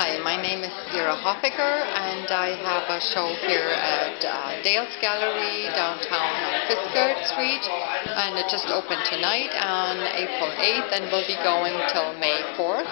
Hi, my name is Ira Hoffecker, and I have a show here at uh, Dale's Gallery downtown on Fisgard Street, and it just opened tonight on April 8th and will be going till May 4th.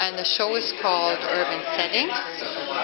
And the show is called Urban Settings.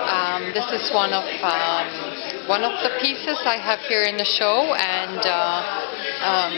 Um, this is one of um, one of the pieces I have here in the show, and uh, um,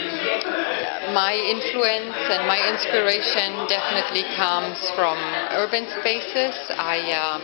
my influence and my inspiration definitely comes from urban spaces. I um,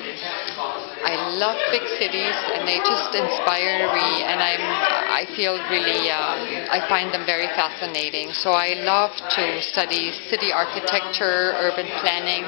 I love big cities, and they just inspire me, and I'm I feel really um, I find them very fascinating. So I love to study city architecture, urban planning.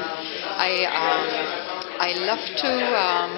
I um, I love to, um,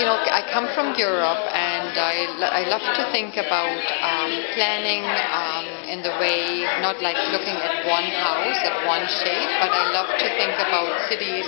you know, I come from Europe and I, I love to think about um, planning um, in the way, not like looking at one house, at one shape, but I love to think about cities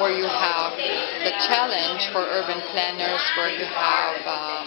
where you have the challenge for urban planners, where you have um,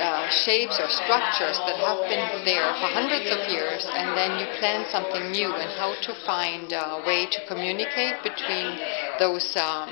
uh, shapes or structures that have been there for hundreds of years, and then you plan something new and how to find a way to communicate between those um,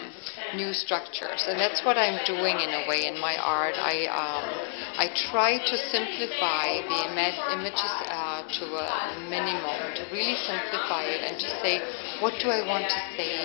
new structures. And that's what I'm doing in a way in my art. I, um, I try to simplify the Im images uh, to a minimum, to really simplify it and to say, what do I want to say?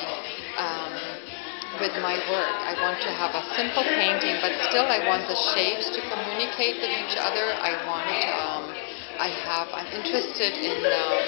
Um, with my work. I want to have a simple painting, but still I want the shapes to communicate with each other. I want, um, I have, I'm interested in, um,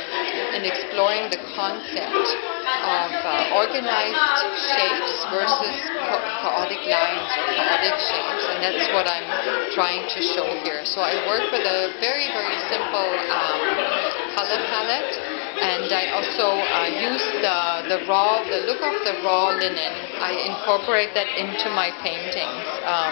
in exploring the concept of uh, organized shapes versus cha- chaotic lines or chaotic shapes, and that's what I'm trying to show here. So I work with a very, very simple um, color palette and I also uh, use the, the raw, the look of the raw linen. I incorporate that into my paintings. Um,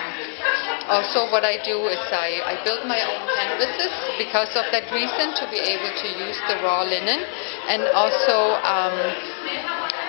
also, what I do is I, I build my own canvases because of that reason to be able to use the raw linen, and also um,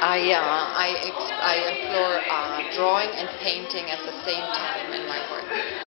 I, uh, I, I explore uh, drawing and painting at the same time in my work.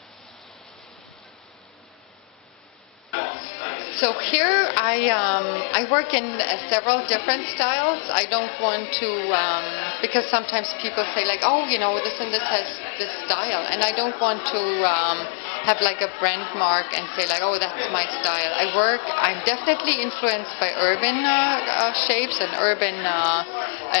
So here I um, I work in uh, several different styles. I don't want to um, because sometimes people say like, oh, you know, this and this has this style, and I don't want to um, have like a brand mark and say like, oh, that's my style. I work. I'm definitely influenced by urban uh, uh, shapes and urban uh, uh,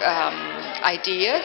um, ideas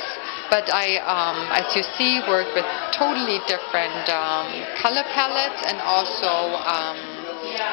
but I, um, as you see, work with totally different um, color palettes and also um,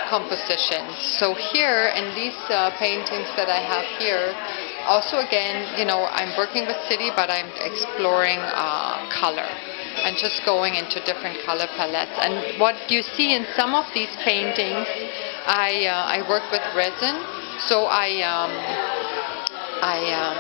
compositions. So here in these uh, paintings that I have here, also again, you know, I'm working with city, but I'm exploring uh, color and just going into different color palettes. And what you see in some of these paintings, I uh, I work with resin, so I um, I um,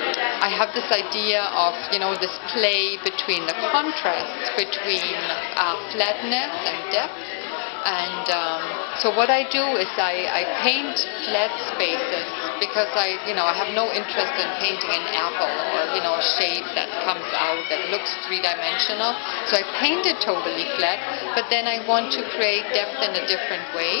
I have this idea of you know this play between the contrast between uh, flatness and depth and um, so what I do is I, I paint flat spaces because I, you know, I have no interest in painting an apple or, you know, a shape that comes out that looks three-dimensional. So I paint it totally flat, but then I want to create depth in a different way.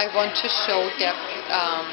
I want to show depth, um,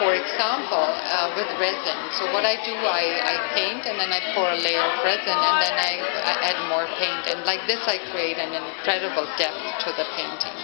for example, uh, with resin. So what I do, I, I paint and then I pour a layer of resin and then I, I add more paint. And like this, I create an incredible depth to the painting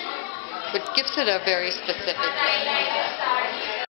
which gives it a very specific look.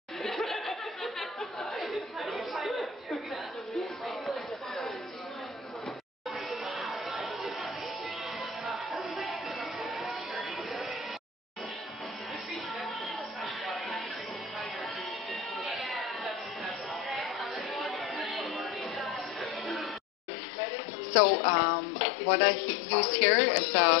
So um, what I use here is a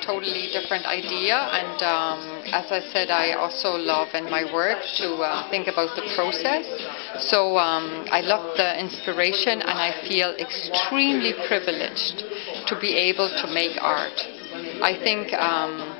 totally different idea, and um, as I said, I also love in my work to uh, think about the process. So um, I love the inspiration, and I feel extremely privileged to be able to make art. I think um,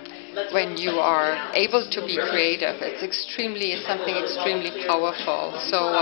when you are able to be creative, it's extremely it's something extremely powerful. So.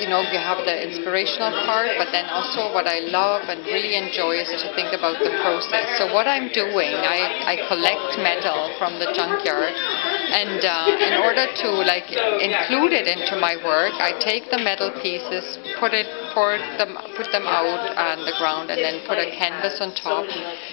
You know, you have the inspirational part, but then also what I love and really enjoy is to think about the process. So what I'm doing, I, I collect metal from the junkyard, and uh, in order to like include it into my work, I take the metal pieces, put it, pour them, put them out on the ground, and then put a canvas on top,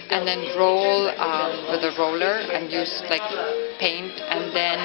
and then roll um, with a roller and use like paint, and then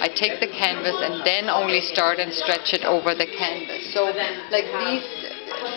I take the canvas and then only start and stretch it over the canvas. So like these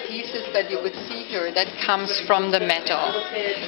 pieces that you would see here, that comes from the metal.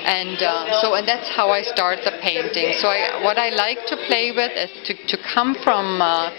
And uh, so, and that's how I start the painting. So I, what I like to play with is to, to come from uh,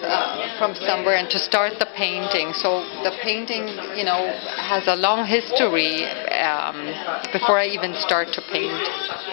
uh, from somewhere and to start the painting. So the painting, you know, has a long history um, before I even start to paint.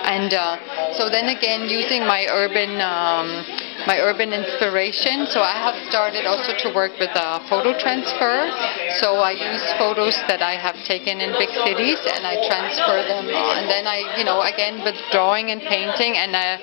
And uh, so then again, using my urban um, my urban inspiration. So I have started also to work with uh, photo transfer. So I use photos that I have taken in big cities and I transfer them. And then I, you know, again with drawing and painting and I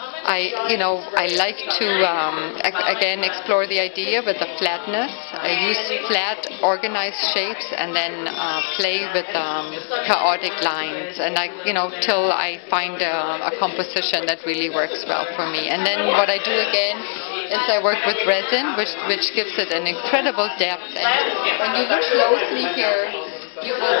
I, you know, I like to um, again explore the idea with the flatness. I use flat, organized shapes, and then uh, play with um, chaotic lines, and I, you know, till I find a, a composition that really works well for me. And then what I do again is I work with resin, which which gives it an incredible depth. And when you look closely here, you will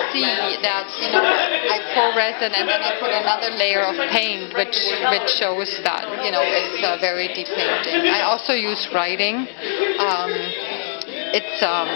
see that you know I pour resin and then I put another layer of paint, which which shows that you know it's a very deep painting. I also use writing. Um, it's um,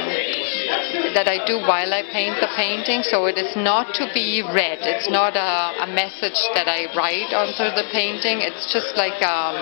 that I do while I paint the painting, so it is not to be read. It's not a, a message that I write onto the painting. It's just like um,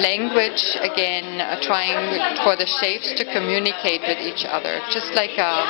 language, again, uh, trying for the shapes to communicate with each other. Just like um,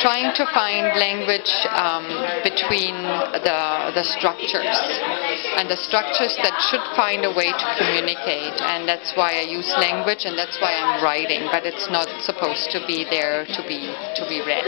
trying to find language um, between the, the structures and the structures that should find a way to communicate. And that's why I use language and that's why I'm writing, but it's not supposed to be there to be to be read.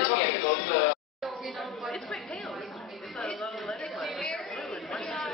It's quite pale. It's a lot of letter blue and white.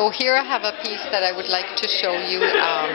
So here I have a piece that I would like to show you. Um,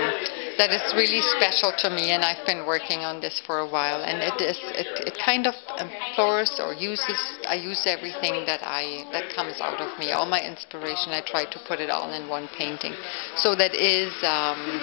that is really special to me, and I've been working on this for a while. And it is it, it kind of implores or uses I use everything that I that comes out of me, all my inspiration. I try to put it all in one painting. So that is. Um,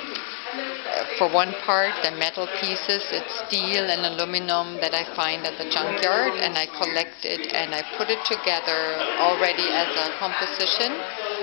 for one part, the metal pieces, it's steel and aluminum that I find at the junkyard, and I collect it and I put it together already as a composition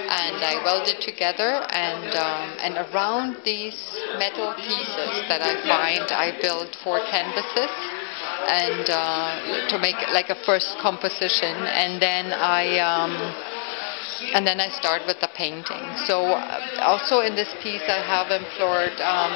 and I weld it together and um, and around these metal pieces that I find I build four canvases and uh, to make like a first composition and then I um, and then I start with the painting. So uh, also in this piece I have employed um,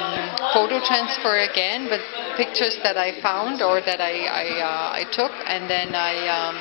photo transfer again with pictures that I found or that I I, uh, I took and then I um,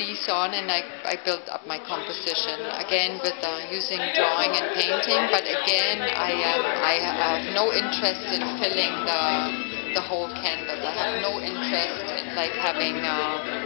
these on and I, I built up my composition again with uh, using drawing and painting but again I, um, I have no interest in filling the, the whole canvas. I have no interest in like having uh,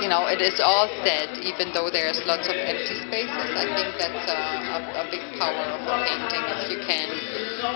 you know it is all said even though there's lots of empty spaces I think that's a, a, a big power of a painting if you can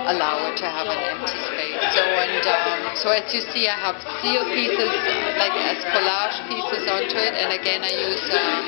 allow it to have an empty space so and um, so as you see I have steel pieces like as collage pieces onto it and again I use uh,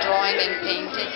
drawing and painting.